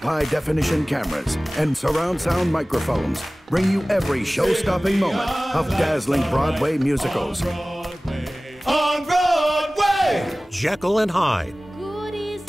high definition cameras, and surround sound microphones bring you every show stopping moment of dazzling Broadway musicals. On Broadway! Jekyll and Hyde.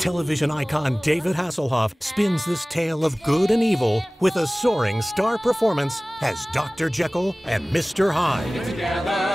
Television icon David Hasselhoff spins this tale of good and evil with a soaring star performance as Dr. Jekyll and Mr. Hyde.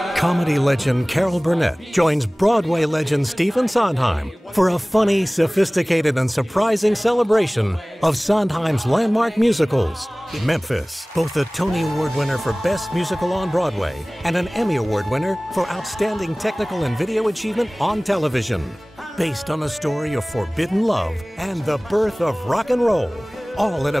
Comedy legend Carol Burnett joins Broadway legend Stephen Sondheim for a funny, sophisticated, and surprising celebration of Sondheim's landmark musicals. Memphis, both a Tony Award winner for Best Musical on Broadway and an Emmy Award winner for Outstanding Technical and Video Achievement on Television based on a story of forbidden love and the birth of rock and roll. All in a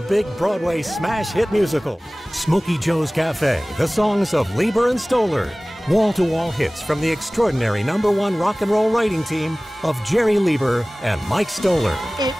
big Broadway smash hit musical. Smokey Joe's Cafe, the songs of Leiber and Stoller. Wall to wall hits from the extraordinary number one rock and roll writing team of Jerry Leiber and Mike Stoller. It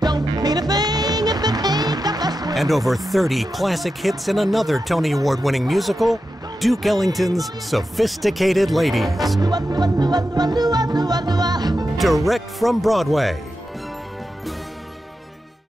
don't mean a thing if it ain't got the swing. And over 30 classic hits in another Tony Award winning musical, Duke Ellington's Sophisticated Ladies. Direct from Broadway.